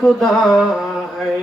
खुदा है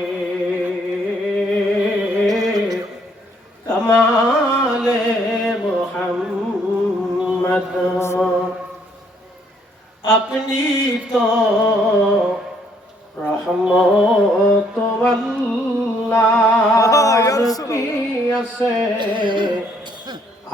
कमाल मोहम्मद अपनी तो रहमत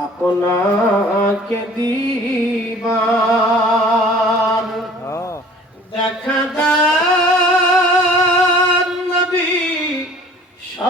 अपना के दीवा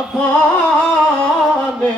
সফলে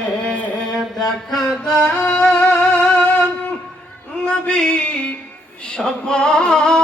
দেখা দেন নবী সফলে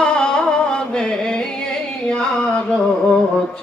আরজ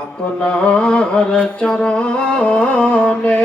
আপনার চরণে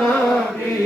নবী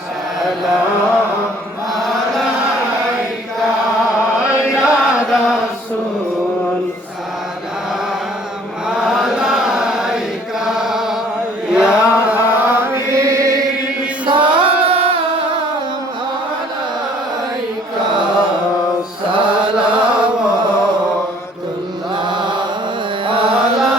সালাম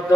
खुद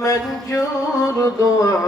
मंजूर दुआ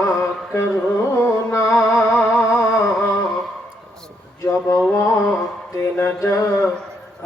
करुना जब वक्त नज़र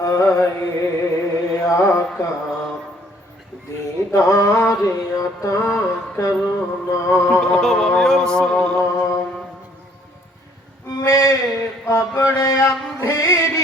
आए आका दीदार अता करुना मेरे पबड़े अंधेरी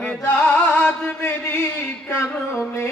মেজাজ মেরি কারণে।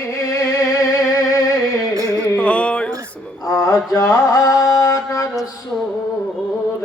আজাদ রসুল্লাহ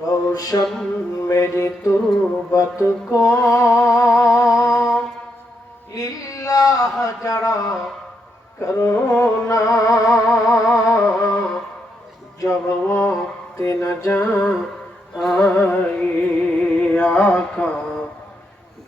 রোশন মেরি তুরবত কো ইল্লাহ জড়া করোনা জব ওয়াক্ত না যা आई আকা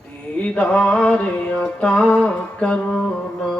দিদারে আতা করুণা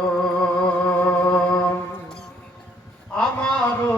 আমারও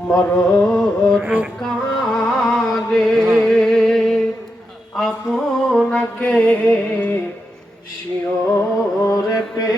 মরণ কালে আপনাকে শিওর পে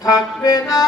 থাকবে না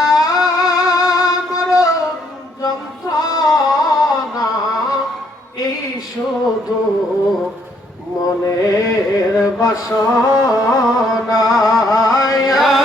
শুধু মনের বাসনা ইয়া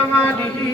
جماله